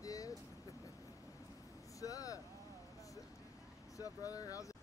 dude. Up? What's up, brother? How's it?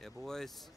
Yeah, boys.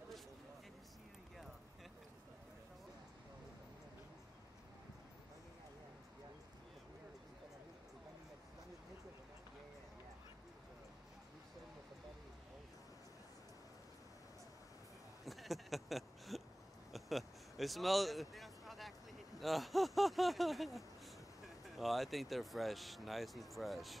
it smells. They don't smell that clean. oh, I think they're fresh, nice and fresh.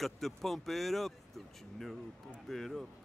Got to pump it up, don't you know? Pump it up.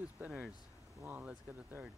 Two spinners. Come on, let's get a third.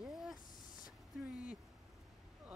Yes! Three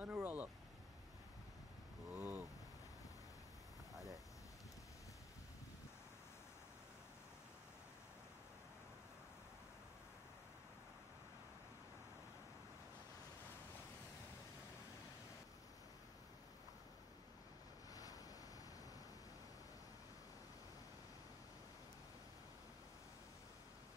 on a roll up. Boom.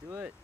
Do it.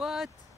What?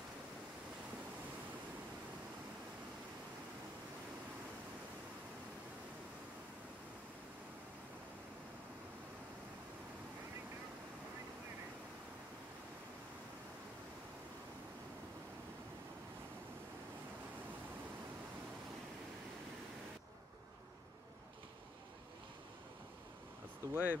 The wave.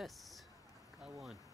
Yes, got one.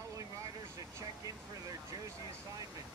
Following riders to check in for their jersey assignment.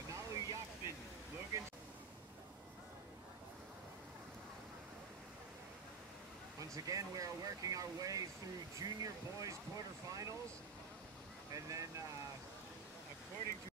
Analu Yachman, Logan. Once again, we are working our way through junior boys quarterfinals. And then, uh, according to